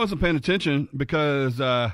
wasn't paying attention because uh,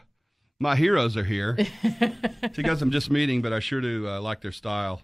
my heroes are here. Two guys I'm just meeting, but I sure do uh, like their style.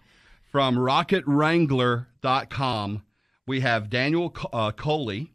From RocketWrangler.com, we have Daniel uh, Coley,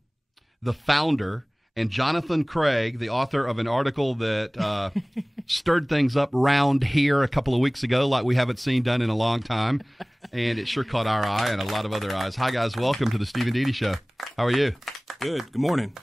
the founder, and Jonathan Craig, the author of an article that uh, stirred things up round here a couple of weeks ago, like we haven't seen done in a long time. And it sure caught our eye and a lot of other eyes. Hi, guys. Welcome to the Steve and Dee Dee Show. How are you? Good. Good morning.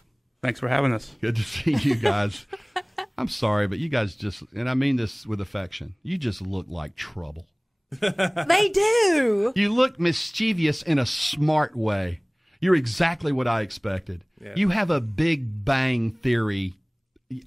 Thanks for having us. Good to see you guys. I'm sorry, but you guys just, and I mean this with affection, you just look like trouble. they do. You look mischievous in a smart way. You're exactly what I expected. Yeah. You have a big bang theory.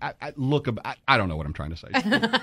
I, I look, I, I don't know what I'm trying to say.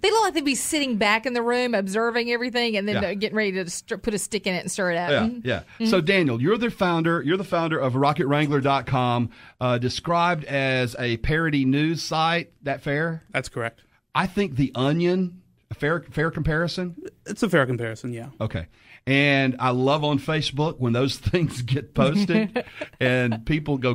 They look like they'd be sitting back in the room observing everything and then Yeah. uh, getting ready to st- put a stick in it and stir it up. Yeah, Mhm. yeah. So Daniel, you're the founder. You're the founder of RocketWrangler.com, uh, described as a parody news site. That fair? That's correct. I think The Onion. A fair, fair comparison. It's a fair comparison, yeah. Okay. And I love on Facebook when those things get posted and people go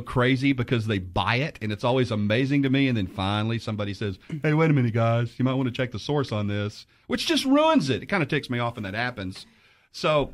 crazy because they buy it. And it's always amazing to me. And then finally somebody says, Hey, wait a minute, guys. You might want to check the source on this, which just ruins it. It kind of ticks me off when that happens. So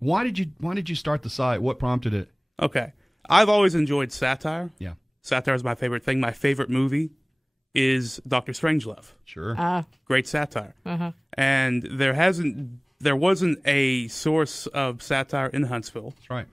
why did you why did you start the site? What prompted it? Okay. I've always enjoyed satire. Yeah. Satire is my favorite thing. My favorite movie is Doctor Strangelove. Sure. Uh, Great satire. uh-huh. And there hasn't there wasn't a source of satire in Huntsville. That's right.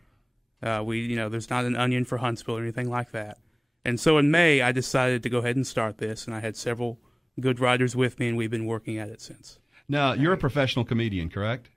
Uh, we, you know, there's not an onion for Huntsville or anything like that. And so in May, I decided to go ahead and start this, and I had several good writers with me, and we've been working at it since. Now you're a professional comedian, correct?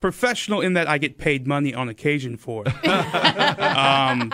Professional in that I get paid money on occasion for it. um,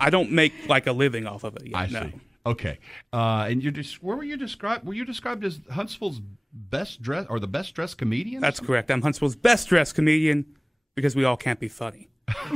I don't make like a living off of it. Yet, I no. see. Okay. Uh, and you just where were you described? Were you described as Huntsville's best dress or the best dressed comedian? That's correct. I'm Huntsville's best dressed comedian because we all can't be funny.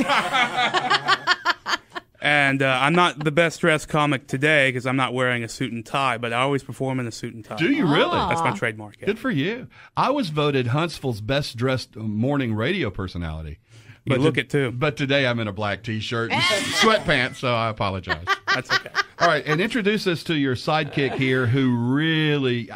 and uh, I'm not the best dressed comic today because I'm not wearing a suit and tie, but I always perform in a suit and tie. Do you really? That's my trademark. Yeah. Good for you. I was voted Huntsville's best dressed morning radio personality. You look it too. But today I'm in a black T-shirt and sweatpants, so I apologize. That's okay. All right, and introduce us to your sidekick here, who really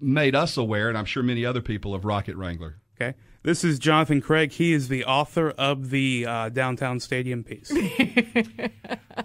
made us aware, and I'm sure many other people of Rocket Wrangler. Okay. This is Jonathan Craig. He is the author of the uh, downtown stadium piece.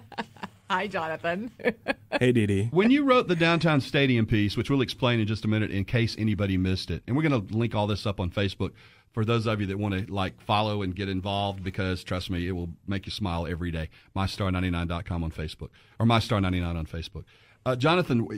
Hi, Jonathan. Hey, Dee Dee. When you wrote the downtown stadium piece, which we'll explain in just a minute, in case anybody missed it, and we're going to link all this up on Facebook for those of you that want to like follow and get involved, because trust me, it will make you smile every day. MyStar99.com on Facebook or MyStar99 on Facebook. Uh, Jonathan,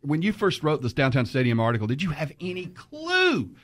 when you first wrote this downtown stadium article, did you have any clue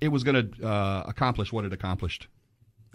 it was going to uh, accomplish what it accomplished?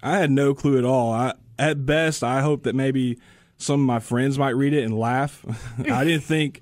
I had no clue at all. I, at best, I hope that maybe some of my friends might read it and laugh. I didn't think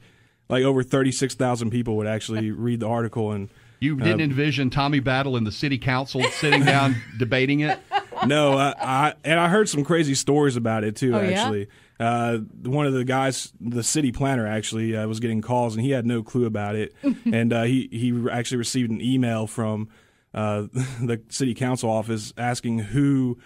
like over 36,000 people would actually read the article. And You didn't envision Tommy Battle in the city council sitting down debating it? no, I, I and I heard some crazy stories about it too. Oh, yeah? actually, uh, one of the guys, the city planner, actually uh, was getting calls, and he had no clue about it. and uh, he he actually received an email from uh, the city council office asking who.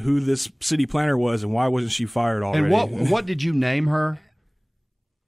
Who this city planner was and why wasn't she fired already? And what what did you name her?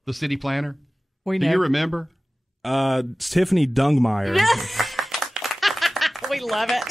The city planner? We Do know. you remember? Uh, Tiffany Dungmeyer. we love it.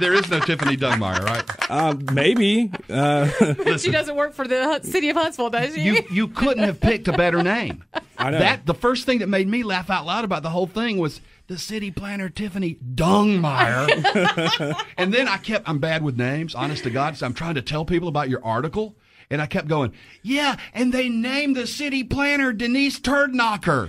There is no Tiffany Dungmeyer, right? uh, maybe. Uh, she doesn't work for the city of Huntsville, does she? You you couldn't have picked a better name. I know. That the first thing that made me laugh out loud about the whole thing was the city planner Tiffany Dungmeyer. and then I kept I'm bad with names, honest to God. So I'm trying to tell people about your article. And I kept going, yeah, and they named the city planner Denise Turdknocker.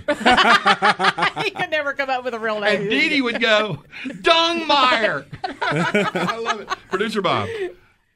he could never come up with a real name. Dee Dee would go, Dungmeyer. I love it. Producer Bob.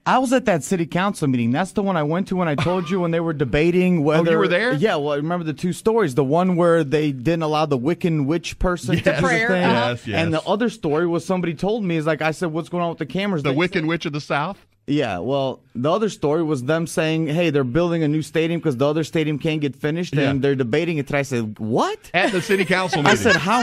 I was at that city council meeting. That's the one I went to when I told you when they were debating whether Oh, you were there? Yeah, well, I remember the two stories. The one where they didn't allow the Wiccan witch person to Yes. do the Prayer, thing. uh-huh. Yes, yes. And the other story was somebody told me is like I said, what's going on with the cameras? The They- Wiccan Witch of the South. Yeah, well, the other story was them saying, "Hey, they're building a new stadium because the other stadium can't get finished, Yeah. and they're debating it." today. I said, "What?" At the city council meeting. I said, "How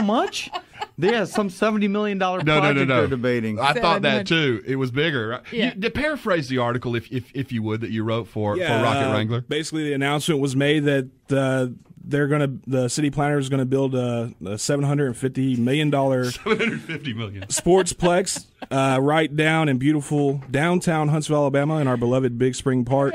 much?" Yeah, some seventy million dollar No, no, project no, no. they're debating. I thought that too. It was bigger. Right? Yeah. You, to paraphrase the article, if, if if you would, that you wrote for Yeah, for Rocket uh, Wrangler. Basically, the announcement was made that uh, they're going to the city planner is going to build a, a seven hundred and fifty million dollar Seven hundred fifty million. sportsplex uh, right down in beautiful downtown Huntsville, Alabama, in our beloved Big Spring Park.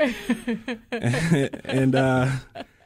and uh,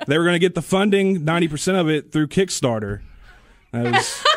they were going to get the funding, ninety percent of it, through Kickstarter. That was Which is that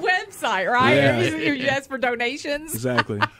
website, right? Yeah. You, you ask for donations. exactly.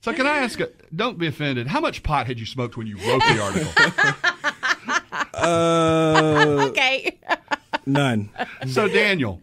So can I ask? A, don't be offended. How much pot had you smoked when you wrote the article? Uh, Okay. none. so Daniel,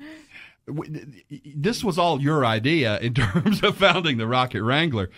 this was all your idea in terms of founding the Rocket Wrangler.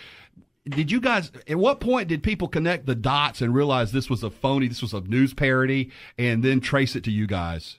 Did you guys? At what point did people connect the dots and realize this was a phony? This was a news parody, and then trace it to you guys?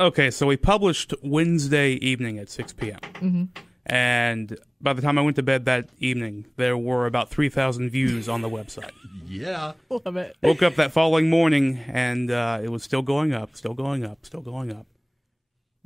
Okay, so we published Wednesday evening at 6 p.m. And by the time I went to bed that evening, there were about 3,000 views on the website. Yeah. Love it. Woke up that following morning and uh, it was still going up, still going up, still going up.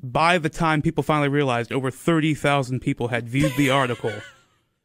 By the time people finally realized, over 30,000 people had viewed the article.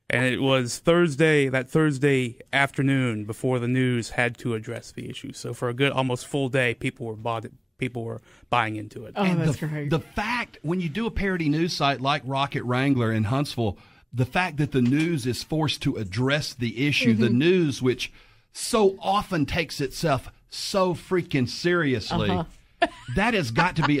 And it was Thursday, that Thursday afternoon before the news had to address the issue. So for a good almost full day, people were bought it, people were buying into it. Oh, And that's the, great. the fact when you do a parody news site like Rocket Wrangler in Huntsville, the fact that the news is forced to address the issue, the mm-hmm. news which so often takes itself so freaking seriously, uh-huh. that has got to be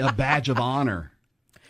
a badge of honor.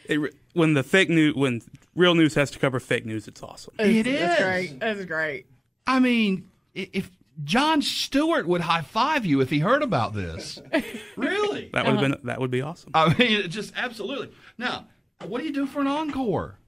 it, when the fake news, when real news has to cover fake news, it's awesome. It is. That's great. That's great. I mean, if Jon Stewart would high five you if he heard about this, really? That would have been that would be awesome. I mean, just absolutely. Now, what do you do for an encore?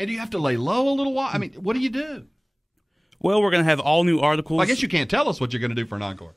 And do you have to lay low a little while? I mean, what do you do? Well, we're going to have all new articles. Well, I guess you can't tell us what you're going to do for an encore.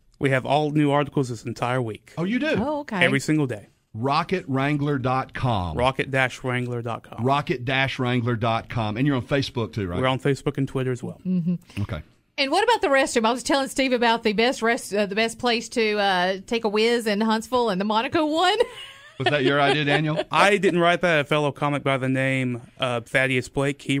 we have all new articles this entire week, Oh, you do? Oh, okay. every single day. RocketWrangler.com. Rocket-wrangler.com. Rocket-Wrangler.com. And you're on Facebook too, right? We're on Facebook and Twitter as well. Mm-hmm. Okay. And what about the restroom? I was telling Steve about the best rest, uh, the best place to uh, take a whiz in Huntsville and the Monaco one. Was that your idea, Daniel? I didn't write that. A fellow comic by the name uh, Thaddeus Blake, he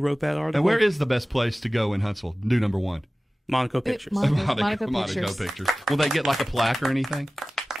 wrote that article. And where is the best place to go in Huntsville? Do number one. Monaco Pictures? Monaco, Monaco, Monaco Pictures. Pictures. Will they get like a plaque or anything?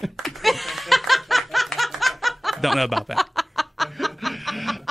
Don't know about that.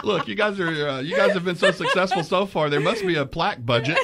Look, you guys are uh, you guys have been so successful so far. There must be a plaque budget.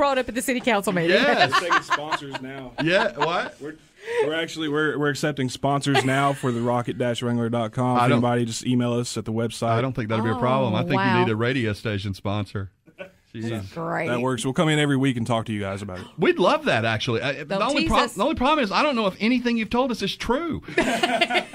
It'll be brought up at the city council meeting. yes. taking sponsors now. Yeah. What? We're, we're actually we're we're accepting sponsors now for the rocket-wrangler.com. If anybody just email us at the website. I don't think that'll be a problem. I Oh, think wow. you need a radio station sponsor. Jeez. Great. that works. We'll come in every week and talk to you guys about it. We'd love that, actually. Uh, the, Don't only tease prob- us. the only problem is I don't know if anything you've told us is true. I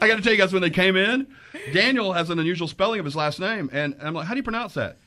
got to tell you guys, when they came in, Daniel has an unusual spelling of his last name, and I'm like, "How do you pronounce that?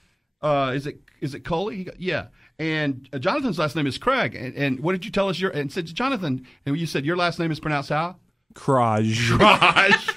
Uh, is it is it Coley?" He go, "Yeah." And uh, Jonathan's last name is Craig. And, and what did you tell us? Your and said Jonathan, and you said your last name is pronounced how? Craj. Gosh,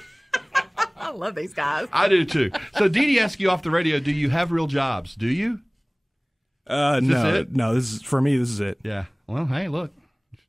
I love these guys. I do too. So Dee Dee asked you off the radio, "Do you have real jobs? Do you?" Uh, this no, it? no. This is for me. This is it. Yeah. Well, hey, look,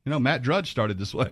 you know Matt Drudge started this way.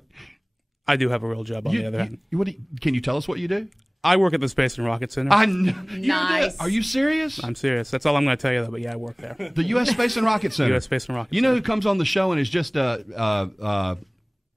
I do have a real job on You- the other you- hand. what do you- can you tell us what you do? I work at the Space and Rocket Center. I kn- you Nice. did? Are you serious? I'm serious. That's all I'm going to tell you, though. But yeah, I work there. The U.S. Space and Rocket Center. U.S. Space and Rocket You know who comes on the show and is just a uh, uh,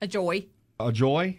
A joy. a joy?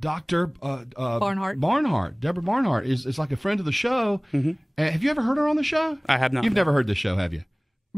Doctor uh, uh, Barnhart. Barnhart. Deborah Barnhart is, is like a friend of the show. Uh, have you ever heard her on the show? I have not. You've never heard this show, have you?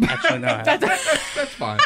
Actually, no. I haven't. That's fine.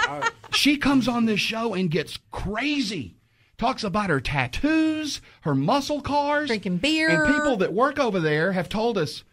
she comes on this show and gets crazy. Talks about her tattoos, her muscle cars, Drinking beer. And people that work over there have told us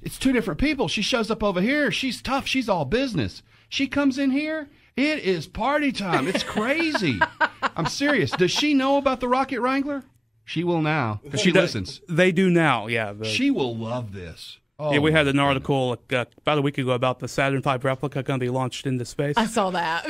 it's two different people. She shows up over here. She's tough. She's all business. She comes in here. It is party time. It's crazy. I'm serious. Does she know about the Rocket Wrangler? She will now. 'cause She does- listens. They do now. Yeah. The, She will love this. Oh, yeah, we had an article uh, about a week ago about the Saturn V replica going to be launched into space. I saw that.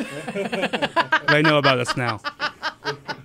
they know about us now.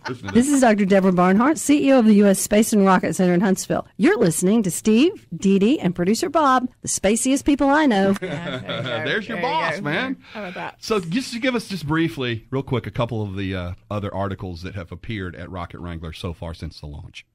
Listen to This is Dr. Deborah Barnhart, CEO of the U.S. Space and Rocket Center in Huntsville. You're listening to Steve, Dee Dee, and producer Bob, the spaciest people I know. There's your There boss, go. man. How about that? So, just to give us just briefly, real quick, a couple of the uh, other articles that have appeared at Rocket Wrangler so far since the launch.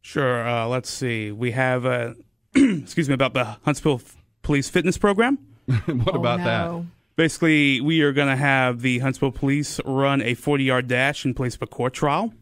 Sure. Uh, let's see. We have, uh, excuse me, about the Huntsville Police Fitness Program. what Oh, about no. Basically, we are going to have the Huntsville Police run a 40 yard dash in place of a court trial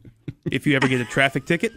if you ever get a traffic ticket.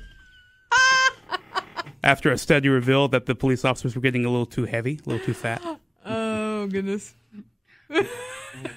After a study revealed that the police officers were getting a little too heavy, a little too fat. Oh goodness.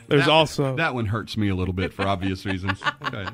There's also that? That one hurts me a little bit for obvious reasons. Okay.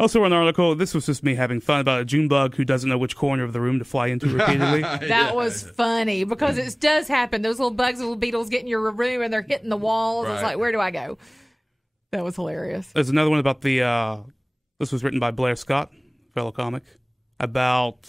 Also an article. This was just me having fun about a June bug who doesn't know which corner of the room to fly into repeatedly. That was funny because it does happen. Those little bugs, little beetles get in your room and they're hitting the walls. It's Right. like, where do I go? That was hilarious. There's another one about the. Uh, this was written by Blair Scott, fellow comic, about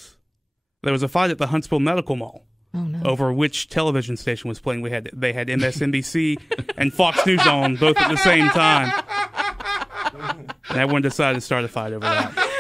there was a fight at the Huntsville Medical Mall Oh no. over which television station was playing. We had they had MSNBC and Fox News on both at the same time, and everyone decided to start a fight over that.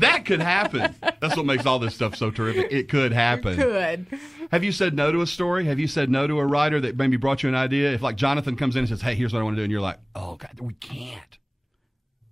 That could happen. That's what makes all this stuff so terrific. It could happen. Good. Have you said no to a story? Have you said no to a writer that maybe brought you an idea? If like Jonathan comes in and says, "Hey, here's what I want to do," and you're like, "Oh God, we can't."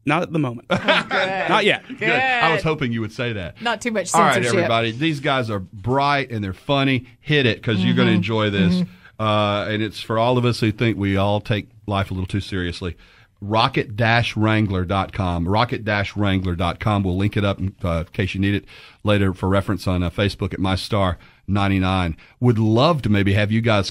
Not at the moment. Not yet. Good. I was hoping you would say that. Not too much All right, everybody. These guys are bright and they're funny. Hit it because you're going to enjoy this. Uh, and it's for all of us who think we all take life a little too seriously. Rocket-Wrangler.com. Rocket-Wrangler.com. We'll link it up in, uh, in case you need it later for reference on uh, Facebook at MyStar99. Would love to maybe have you guys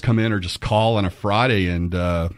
come in or just call on a Friday and uh,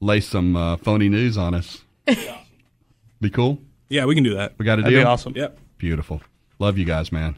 lay some uh, phony news on us. Be cool? Yeah, we can do that. We got a That'd deal? be awesome. Yep. Beautiful. Love you guys, man.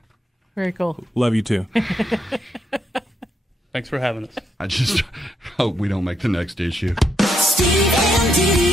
Very cool. Love you too. Thanks for having us. I just hope we don't make the next issue. Steve and Dee